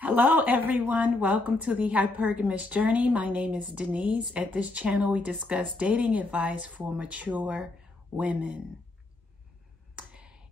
Hello, everyone. Welcome to the Hypergamous Journey. My name is Denise. At this channel, we discuss dating advice for mature women.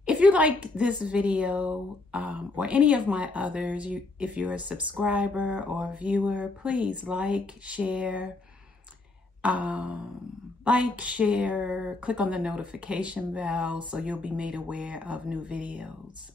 If you like this video um, or any of my others, you, if you're a subscriber or a viewer, please like, share, um, like, share, click on the notification bell so you'll be made aware of new videos.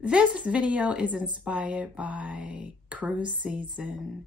This video is inspired by cruise season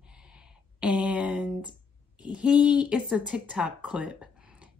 and he it's a TikTok clip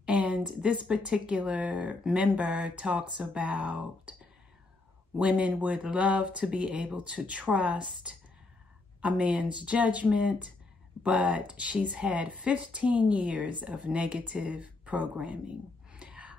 and this particular member talks about women would love to be able to trust a man's judgment, but she's had 15 years of negative programming.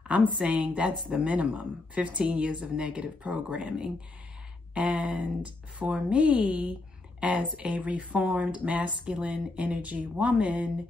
I'm saying that's the minimum, 15 years of negative programming. And for me, as a reformed masculine energy woman,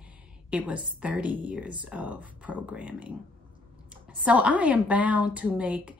it was 30 years of programming. So I am bound to make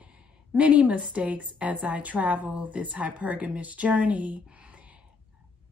many mistakes as I travel this hypergamous journey,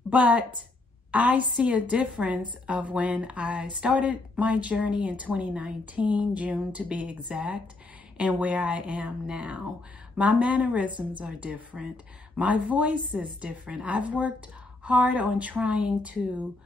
but I see a difference of when I started my journey in 2019, June to be exact, and where I am now. My mannerisms are different. My voice is different. I've worked hard on trying to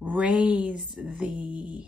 raise the,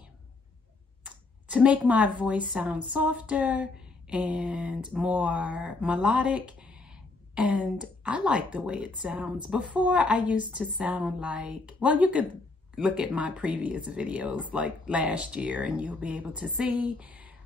to make my voice sound softer and more melodic. And I like the way it sounds. Before I used to sound like, well, you could look at my previous videos like last year and you'll be able to see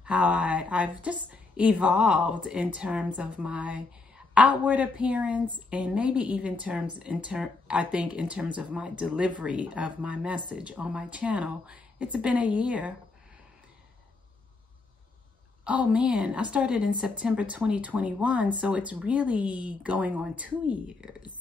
how I, I've just evolved in terms of my outward appearance and maybe even terms in term I think in terms of my delivery of my message on my channel. It's been a year. Oh man, I started in September 2021, so it's really going on two years.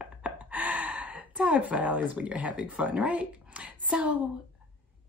Time flies when you're having fun, right? So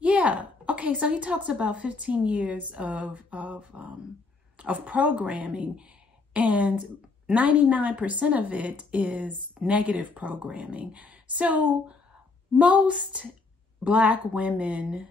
yeah. Okay. So he talks about 15 years of of um, of programming, and 99% of it is negative programming. So most black women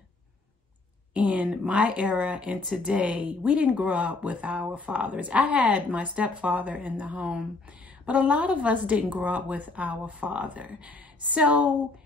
in my era and today, we didn't grow up with our fathers. I had my stepfather in the home, but a lot of us didn't grow up with our father. So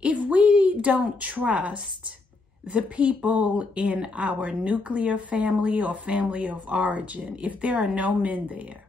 if we don't trust the people in our nuclear family or family of origin, if there are no men there,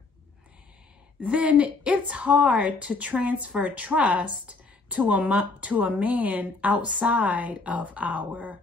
then it's hard to transfer trust to a, to a man outside of our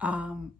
um,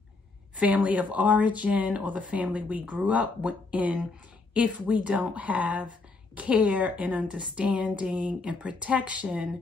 family of origin or the family we grew up in if we don't have care and understanding and protection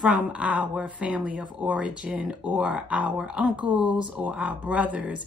from our family of origin or our uncles or our brothers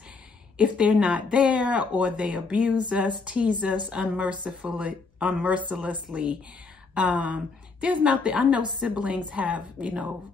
if they're not there or they abuse us, tease us unmercifully, unmercilessly. Um, there's nothing, I know siblings have, you know,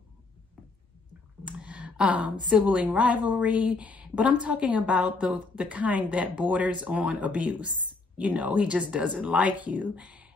um, sibling rivalry, but I'm talking about the, the kind that borders on abuse. You know, he just doesn't like you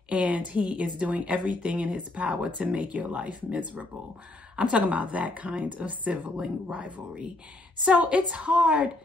and he is doing everything in his power to make your life miserable. I'm talking about that kind of sibling rivalry. So it's hard,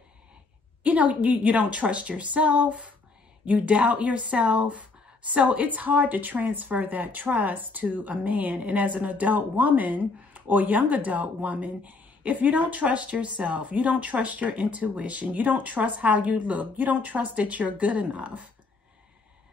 you know, you, you don't trust yourself, you doubt yourself. So it's hard to transfer that trust to a man. And as an adult woman or young adult woman, if you don't trust yourself, you don't trust your intuition, you don't trust how you look, you don't trust that you're good enough,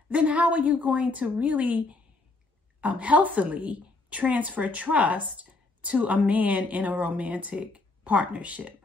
then how are you going to really um, healthily transfer trust to a man in a romantic partnership?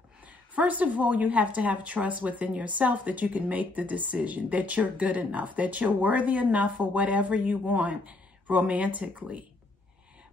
First of all, you have to have trust within yourself that you can make the decision, that you're good enough, that you're worthy enough for whatever you want romantically.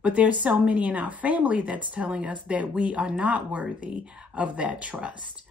But there's so many in our family that's telling us that we are not worthy of that trust.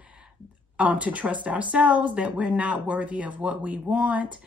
Um, to trust ourselves, that we're not worthy of what we want,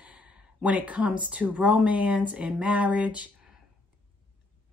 when it comes to romance and marriage.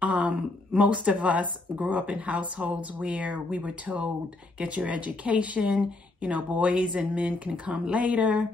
Um, most of us grew up in households where we were told, get your education, you know, boys and men can come later.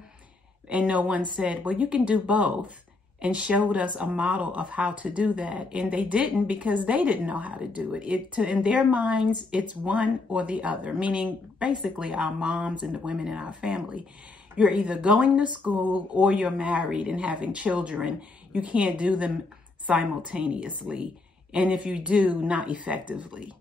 And no one said, well, you can do both and showed us a model of how to do that. And they didn't because they didn't know how to do it. It to, in their minds, it's one or the other, meaning basically our moms and the women in our family. You're either going to school or you're married and having children. You can't do them simultaneously. And if you do, not effectively.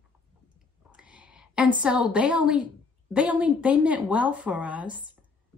And so they only, they only, they meant well for us.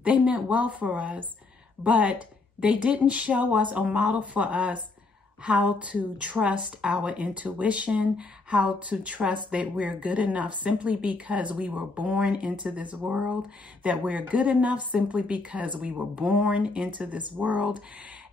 They meant well for us, but they didn't show us or model for us how to trust our intuition, how to trust that we're good enough simply because we were born into this world, that we're good enough simply because we were born into this world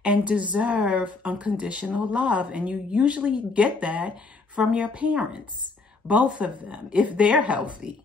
and deserve unconditional love. And you usually get that from your parents, both of them, if they're healthy.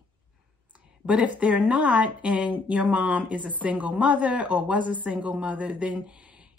But if they're not, and your mom is a single mother or was a single mother, then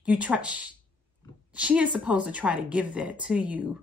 you try, she is supposed to try to give that to you.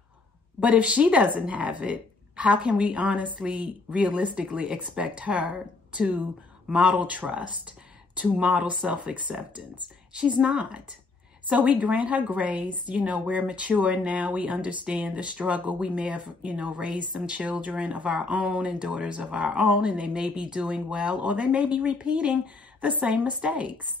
But if she doesn't have it, how can we honestly, realistically expect her to model trust, to model self-acceptance? She's not. So we grant her grace. You know, we're mature now. We understand the struggle. We may have, you know, raised some children of our own and daughters of our own, and they may be doing well, or they may be repeating the same mistakes.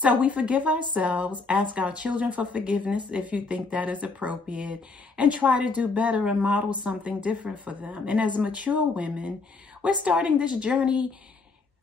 So we forgive ourselves, ask our children for forgiveness if you think that is appropriate, and try to do better and model something different for them. And as mature women, we're starting this journey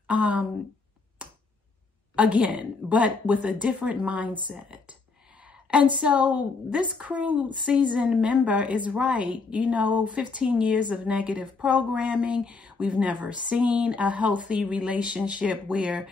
um, again, but with a different mindset. And so this crew season member is right. You know, 15 years of negative programming. We've never seen a healthy relationship where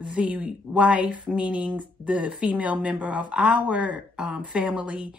the wife, meaning the female member of our um, family,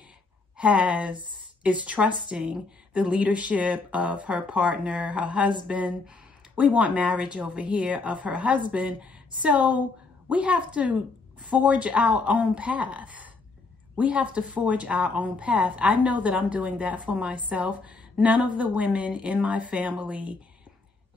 has is trusting the leadership of her partner, her husband. We want marriage over here of her husband. So we have to forge our own path. We have to forge our own path. I know that I'm doing that for myself. None of the women in my family,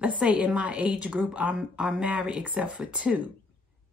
let's say in my age group, are, are married except for two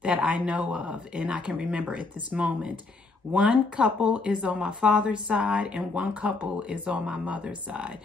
that I know of and I can remember at this moment. One couple is on my father's side and one couple is on my mother's side.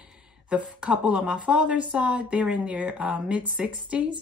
The couple on my father's side, they're in their uh, mid 60s.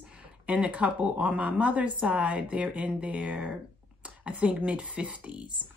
And the couple on my mother's side, they're in their, I think, mid 50s.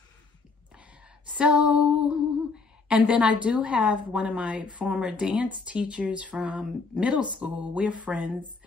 So, and then I do have one of my former dance teachers from middle school. We're friends.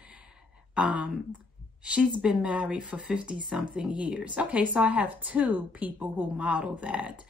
Um, she's been married for 50 something years. Okay, so I have two people who model that.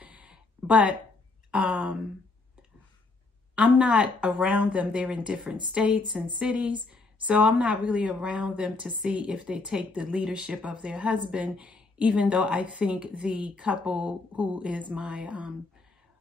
But um, I'm not around them. They're in different states and cities. So I'm not really around them to see if they take the leadership of their husband, even though I think the couple who is my, um,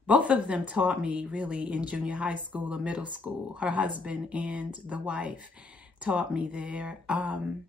both of them taught me really in junior high school or middle school, her husband and the wife taught me there. Um,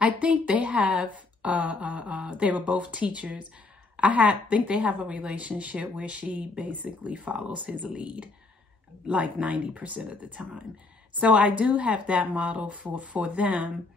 I think they have, uh, uh, uh, they were both teachers. I had, think they have a relationship where she basically follows his lead like 90% of the time. So I do have that model for, for them.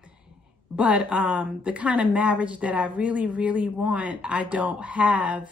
But um, the kind of marriage that I really, really want, I don't have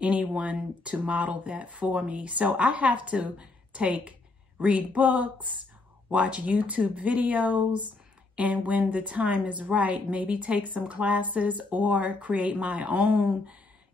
anyone to model that for me. So I have to take, read books, watch YouTube videos, and when the time is right, maybe take some classes or create my own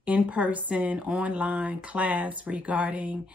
in-person online class regarding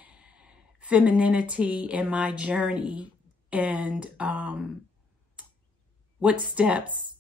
femininity and my journey and um, what steps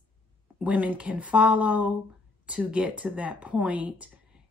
women can follow to get to that point.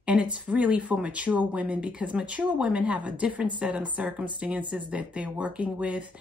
And it's really for mature women because mature women have a different set of circumstances that they're working with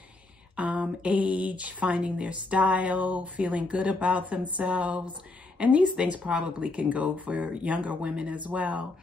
um, age, finding their style, feeling good about themselves. And these things probably can go for younger women as well.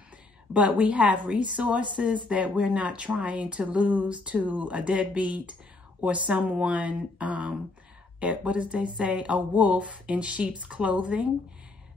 But we have resources that we're not trying to lose to a deadbeat or someone, um, at, what does they say, a wolf in sheep's clothing.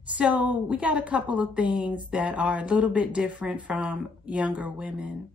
So we got a couple of things that are a little bit different from younger women.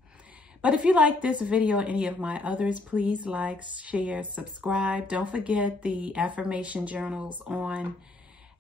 But if you like this video or any of my others, please like, share, subscribe. Don't forget the affirmation journals on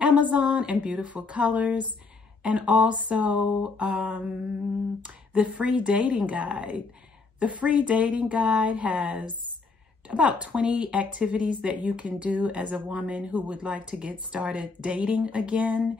Amazon and beautiful colors. and also um, the free dating guide. The free dating guide has about 20 activities that you can do as a woman who would like to get started dating again.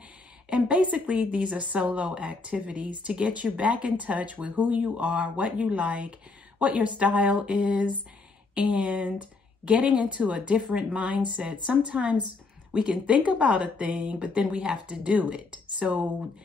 And basically, these are solo activities to get you back in touch with who you are, what you like, what your style is, and getting into a different mindset. Sometimes we can think about a thing, but then we have to do it. So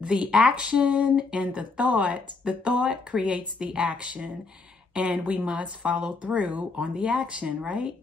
the action and the thought, the thought creates the action, and we must follow through on the action, right?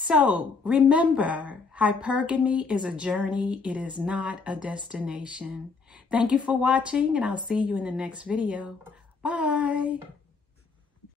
So remember, hypergamy is a journey. It is not a destination. Thank you for watching, and I'll see you in the next video. Bye.